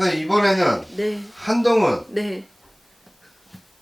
사실 이번에는 네, 한동훈, 네,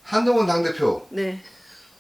한동훈 당대표 네.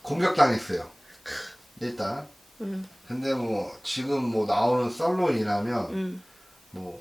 공격당했어요. 일단. 음, 근데 뭐 지금 뭐 나오는 썰로 인하면 음, 뭐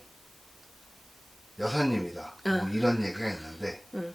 여사님이다. 뭐 어. 이런 얘기가 있는데 음,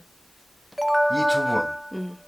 이 두 분 음.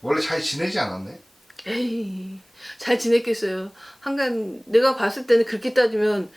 원래 잘 지내지 않았네? 에이, 잘 지냈겠어요. 한간 내가 봤을 때는 그렇게 따지면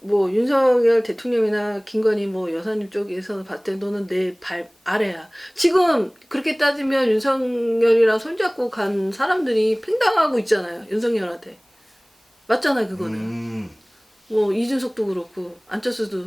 뭐 윤석열 대통령이나 김건희 뭐 여사님 쪽에서 봤을 때 너는 내 발 아래야. 지금 그렇게 따지면 윤석열이랑 손잡고 간 사람들이 팽당하고 있잖아요. 윤석열한테. 맞잖아요, 그거는. 음, 뭐 이준석도 그렇고 안철수도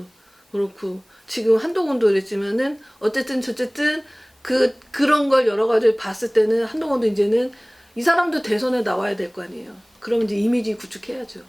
그렇고 지금 한동훈도 그랬지만은 어쨌든 저쨌든 그 그런 걸 여러 가지 봤을 때는 한동훈도 이제는 이 사람도 대선에 나와야 될 거 아니에요. 그럼 이제 이미지 구축해야죠.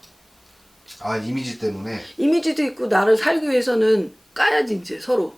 아 이미지 때문에 이미지도 있고 나를 살기 위해서는 까야지 이제 서로.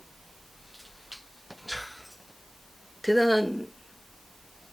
대단한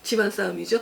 집안 싸움이죠.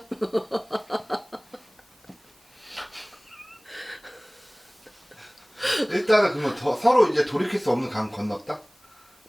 일단은 그러면 더, 서로 이제 돌이킬 수 없는 강 건넜다?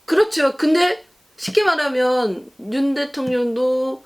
그렇죠. 근데 쉽게 말하면 윤 대통령도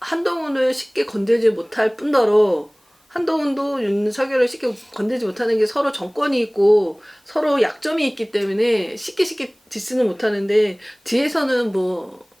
한동훈을 쉽게 건들지 못할 뿐더러 한동훈도 윤석열을 쉽게 건들지 못하는 게 서로 정권이 있고 서로 약점이 있기 때문에 쉽게 쉽게 디스는 못하는데 뒤에서는 뭐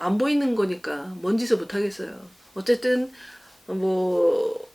안 보이는 거니까 뭔 짓을 못하겠어요. 어쨌든 뭐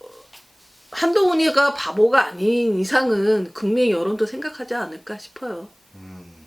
한동훈이가 바보가 아닌 이상은 국민 여론도 생각하지 않을까 싶어요.